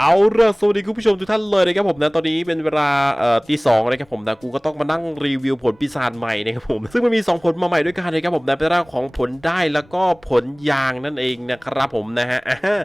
เอาเรื่องสวัสดีคุณผู้ชมทุกท่านเลยนะครับผมนะตอนนี้เป็นเวลาเอ่อตีสองนะครับผมนะกูก็ต้องมานั่งรีวิวผลปีศาจใหม่นะครับผมซึ่งมันมี 2 ผลมาใหม่ด้วยกันนะครับผมนะเป็นเรื่องของผลได้แล้วก็ผลยางนั่นเองนะครับผมนะฮะ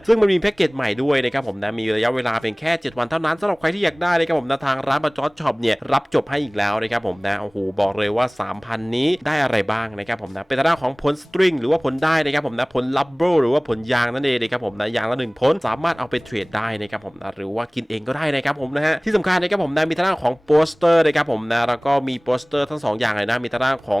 ซึ่งมันมีแพ็กเกจใหม่ด้วยนะครับผมนะมีระยะเวลาเป็นแค่ 7 วันเท่านั้นสำหรับใครที่อยากได้นะครับผมนะทางร้านบัจอดช็อปเนี่ยรับจบให้อีกแล้วนะครับผมนะโอ้โหบอกเลยว่า 3,000 นี้ได้อะไรบ้างนะครับผมนะเป็นเรื่องของผลสตริงหรือว่าผลได้นะครับผมนะผลลับเบิลหรือว่าผลยางนั่นเองนะครับผมนะยางละหนึ่งผลสามารถเอาไปเทรดได้นะครับผมนะหรือว่ากินเองก็ได้นะครับผมนะฮะที่สำคัญนะครับผมนะมีทางด้านของโปสเตอร์นะครับผมนะแล้วก็มีโปสเตอร์ทั้งสองอย่างเลยนะมีทางด้านของ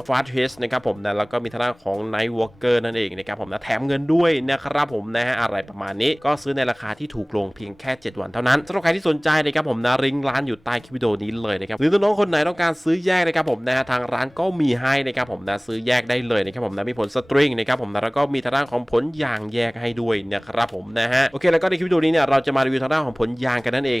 ฟาสเทสนะครับผมนะแล้วก็มีทางด้านของไนท์วอล์กเกอร์นั่นเองนะครับผมนะแถมเงินด้วยนะครับผมนะฮะอะไรประมาณนี้ก็ซื้อในราคาที่ถูกลงเพียงแค่ 7 วันเท่านั้นสำหรับใครที่สนใจนะครับผมนะลิงร้านอยู่ใต้คลิปวิดีโอนี้เลยนะครับหรือน้องๆคนไหนต้องการซื้อแยกนะครับผมนะฮะทางร้านก็มีให้นะครับผมนะซื้อแยกได้เลยนะครับผมนะมีผลสตริงนะครับผมนะแล้วก็มีทางด้านของผลยางแยกให้ด้วยนะครับผมนะฮะโอเคแล้วก็ในคลิปวิดีโอนี้เนี่ยเราจะมารีวิวางด้านของผลยางกันนั่นเอง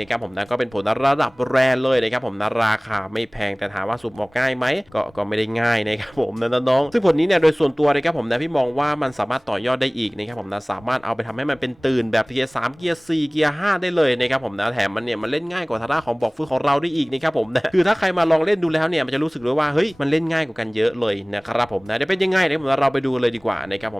นะครับผมนะก็เป็นผลระดับแรเลยนะครับผมนะราคาไม่แพงแต่ถามว่าสูบออกง่ายไหมก็ก็ไม่ได้ง่ายนะครับผมนะน้องซึ่งผลนี้เนี่ยโดยส่วนตัวนะครับผมนะพี่มองว่ามันสามารถต่อยอดได้อีกนะครับผมนะสามารถเอาไปทำให้มันเป็นตื่นแบบเกียร์สามเกียร์สี่เกียร์ห้าได้เลยนะครับผมนะแถมมันเนี่ยมันเล่นง่ายกว่าทางด้าของบอกฟื้นของเราได้อีกนะครับผมนะคือถ้าใครมาลองเล่นดูแล้วเนี่ยมันจะรู้สึกเลยว่าเฮ้ยมันเล่นง่ายกว่ากันเยอะเลยนะครับผมนะเดี๋ยวเป็นยังไงนะครับผมเราไปดูเลยดีกว่านะครับผ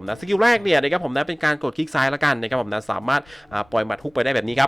มนะสกิลแรกเนี่ยนะครับผมนะเป็นการกดคลิกซ้ายละกันนะครับผมนะสามารถปล่อยหมัดฮุกไปได้แบบนี้ครับ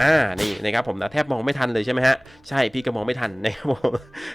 อ่า นี่นะครับผมนะแทบมองไม่ทันเลยใช่ไหมฮะ ใช่พี่ก็มองไม่ทันนะครับผม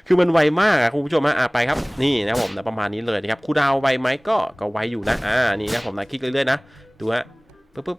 คือมันไวมากอะคุณผู้ชมฮะอะไปครับ นี่นะครับผมนะประมาณนี้เลยนะครับคูดาวไวไหมก็ ก็ไวอยู่นะ อ่า นี่นะผมนะคลิกเรื่อยๆนะ ดูฮะ ปึ๊บปึ๊บ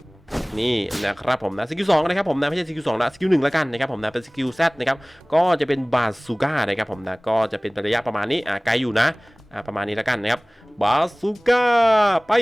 นี่นะครับผมนะสกิลสองนะครับผมนะไม่ใช่สกิลสองละสกิลหนึ่งล้วกันนะครับผมนะเป็นสกิลแซนะครับก็จะเป็นบาซูก้านะครับผมนะก็จะเป็นระยะประมาณนี้อ่าไกลอยู่นะ อ่าประมาณนี้แล้วกันนะครับบาซูก้าไป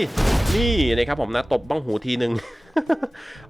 นี่นะครับผมนะตบบ้างหูทีหนึ่ง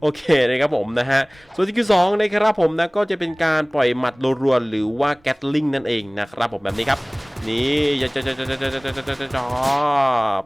โอเคนะครับผมนะฮะส่วนที่คือสองนะครับผมนะก็จะเป็นการปล่อยหมัดรัวๆหรือว่าแกตลิงนั่นเองนะครับผมแบบนี้ครับ นี่จะจะจะจะจะจะจะจะจะ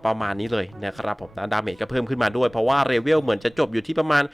ประมาณนี้เลยนะครับผมนะดาเมจก็เพิ่มขึ้นมาด้วย เพราะว่าเลเวลเหมือนจะจบอยู่ที่ประมาณ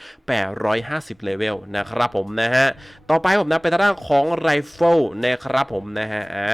850เลเวลนะครับผมนะฮะต่อไปผมนะเป็นทางด้านของไรเฟิลนะครับผมนะฮะอ่า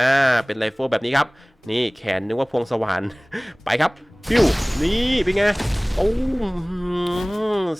เป็นไรเฟิลแบบนี้ครับ นี่แขนนึกว่าพวงสว่านไปครับฟิวนี่เป็นไงโอ้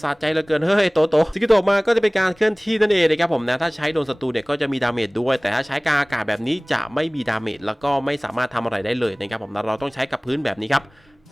สะใจเหลือเกิน เฮ้ยโตโตสกิลต่อมาก็จะเป็นการเคลื่อนที่นั่นเองนะครับผมนะถ้าใช้โดนศัตรูเนี่ยก็จะมีดาเมจด้วย แต่ถ้าใช้กลางอากาศแบบนี้จะไม่มีดาเมจแล้วก็ไม่สามารถทำอะไรได้เลยนะครับผมนะเราต้องใช้กับพื้นแบบนี้ครับ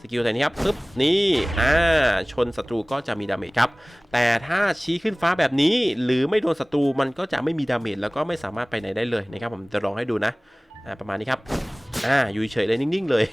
สกิลอะไรนี้ครับปึ๊บนี่อ่าชนศัตรูก็จะมีดาเมจครับ แต่ถ้าชี้ขึ้นฟ้าแบบนี้ หรือไม่โดนศัตรูมันก็จะไม่มีดาเมจแล้วก็ไม่สามารถไปไหนได้เลยนะครับผมจะลองให้ดูนะอ่าประมาณนี้ครับ อ่าอยู่เฉยเลยนิ่ง ๆ เลย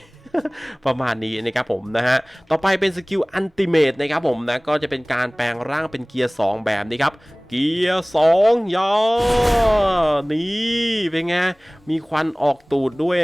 ประมาณนี้นะครับผมนะฮะ ต่อไปเป็นสกิลอันติเมตนะครับผมนะ ก็จะเป็นการแปลงร่างเป็นเกียร์ 2 แบบนี้ครับ เกียร์2ยอ นี่ เป็นไง มีควันออกตูดด้วย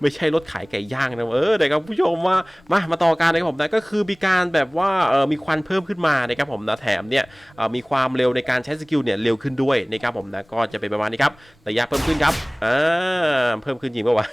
ไม่ใช่รถขายไก่ย่างนะเออเดี๋ยวครับผู้ชมว่ามามาต่อการนะครับผมนะก็คือมีการแบบว่าเออมีควันเพิ่มขึ้นมานะครับผมนะแถมเนี่ยเออมีความเร็วในการใช้สกิลเนี่ยเร็วขึ้นด้วยนะครับผมนะก็จะเป็นประมาณนี้ครับระยะเพิ่มขึ้นครับอ่าเพิ่มขึ้นจริงป่าวะ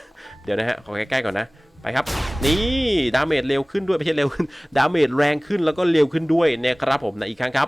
เดี๋ยวนะฮะขอใกล้ๆก่อนนะไปครับ นี่ดาเมจเร็วขึ้นด้วยไม่ใช่เร็วขึ้นดาเมจแรงขึ้นแล้วก็เร็วขึ้นด้วยนะครับผมนะอีกครั้งครับ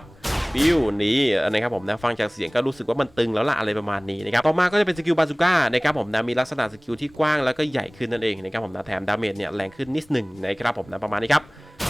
บิวนี่นะครับผมนะฟังจากเสียงก็รู้สึกว่ามันตึงแล้วล่ะอะไรประมาณนี้นะครับต่อมาก็จะเป็นสกิลบาซูก้านะครับผมนะมีลักษณะสกิลที่กว้างแล้วก็ใหญ่ขึ้นนั่นเองนะครับผมนะแถมดาเมจเนี่ยแรงขึ้นนิดหนึ่งนะครับผมนะประมาณนี้ครับ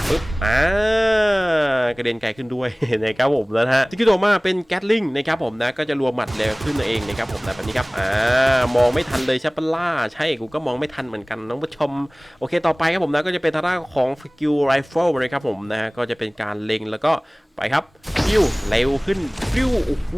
ปึ๊บอ่ากระเด็นไกลขึ้นด้วยนะครับผมนะฮะสกิลต่อมาเป็นแกตลิงนะครับผมนะก็จะรวมหมัดเร็วขึ้นนั่นเองนะครับผมนะแบบนี้ครับอ่ามองไม่ทันเลยใช่ปะล่าใช่กูก็มองไม่ทันเหมือนกันน้องผู้ชมโอเคต่อไปครับผมนะก็จะเป็นทางด้านของสกิลไรเฟิลนะครับผมนะก็จะเป็นการเล็งแล้วก็ไปครับฟิวเร็วขึ้นฟิวโอ้โห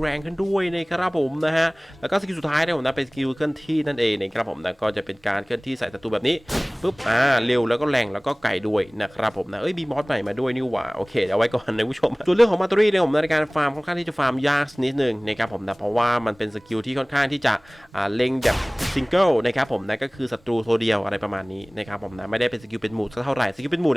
แรงขึ้นด้วยนะครับผมนะฮะแล้วก็สกิลสุดท้ายนะผมนะเป็นสกิลเคลื่อนที่นั่นเองนะครับผมนะก็จะเป็นการเคลื่อนที่ใส่ศัตรูแบบนี้ปุ๊บอ่าเร็วแล้วก็แรงแล้วก็ไกลด้วยนะครับผมนะเอ้ยมีมอสใหม่มาด้วยนี่หว่าโอเคเอาไว้ก่อนนะผู้ชมส่วนเรื่องของมาตอรี่เนี่ยผมนะในการฟาร์มค่อนข้างที่จะฟาร์มยากนิดนึงนะครับผมนะเพราะว่ามันเป็นสกิลที่ค่อนข้างที่จะอ่าเล็งแบบ ซิงเกิลนะครับผมนะก็คือศัตรูตัวเดียวอะไรประมาณนี้นะครับผมนะไม่ได้เป็นสกิลเป็นหมู่สักเท่าไหร่สกิลเป็นหมู่เ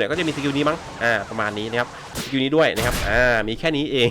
นี่ยก็จะมีสกิลนี้มั้งอ่าประมาณนี้นะครับสกิลนี้ด้วยนะครับอ่ามีแค่นี้เอง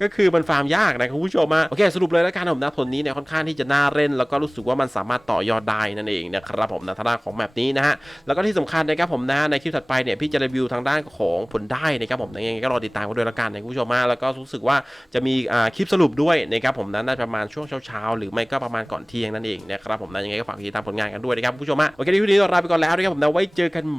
ก็คือมันฟาร์มยากนะคุณผู้ชมอะโอเคสรุปเลยแล้วกันผมนะผลนี้เนี่ยค่อนข้างที่จะน่าเล่น แล้วก็รู้สึกว่ามันสามารถต่อยอดได้นั่นเองนะครับผมนะทางด้านของแมปนี้นะฮะแล้วก็ที่สำคัญนะครับผมนะในคลิปถัดไปเนี่ยพี่จะรีวิวทางด้านของผลได้นะครับผมยังไงก็รอติดตามกันด้วยล้วกันนะคุณผู้ชมมาแล้วก็รู้สึกว่าจะมีอ่าคลิปสรุปด้วยนะครับผมนะน่าจะประมาณช่วงเช้าๆหรือไม่ก็ประมาณก่อนเที่ยงนั่นเองนะครับผมนะยังไงก็ฝากติดตามผลงานกันด้วยนะครับคุณผู้ชมฮะโอเคที่วันนี้เราลาไปก่อนแล้วนะครับผมนะไว้เจอกันให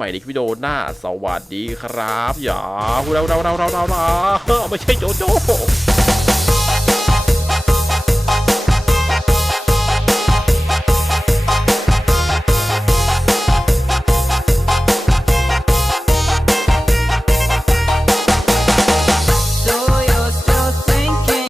ม่ในคลิปวิดีโอหน้าสวัสดีครับอย่าเราเราเราเราเราไม่ใช่โจโจ้